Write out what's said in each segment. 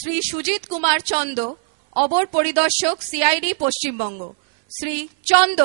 শ্রী সুজিত কুমার চন্দ অবর পরিদর্শক সিআইডি পশ্চিমবঙ্গ। শ্রী চন্দ।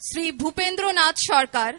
শ্রী ভূপেন্দ্রনাথ সরকার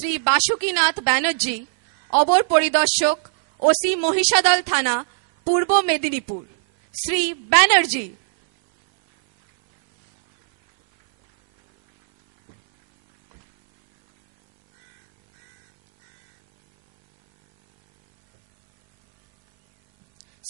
শ্রী বাসুকীনাথ ব্যানার্জি, অবর পরিদর্শক ওসি মহিষাদল থানা, পূর্ব মেদিনীপুর। শ্রী ব্যানার্জি।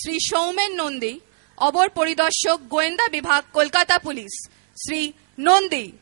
শ্রী সৌমেন নন্দী, অবর পরিদর্শক গোয়েন্দা বিভাগ, কলকাতা পুলিশ। শ্রী নন্দী।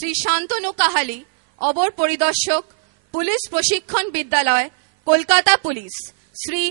শ্রী শান্তনু কাহালি, অবর পরিদর্শক, পুলিশ প্রশিক্ষণ বিদ্যালয়, কলকাতা পুলিশ। শ্রী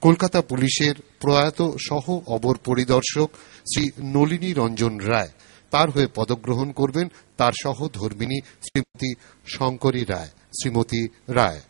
কলকাতা পুলিশের প্রয়াত সহ অবর পরিদর্শক শ্রী নলিনী রঞ্জন রায়। তার হয়ে পদগ্রহণ করবেন তার সহ ধর্মিনী শ্রীমতী শঙ্করী রায়, শ্রীমতী রায়।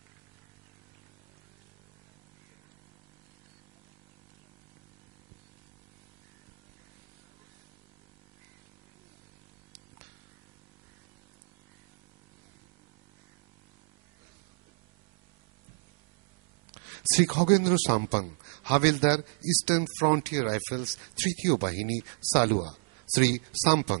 শ্রী খগেন্দ্র সাম্পাং হাবিলদার ইস্টার্ন ফ্রন্টিয়ার রাইফেলস তৃতীয় বাহিনী Salua Shri Sampang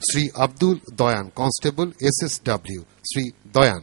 Shri Abdul Dayan constable S S W Shri Dayan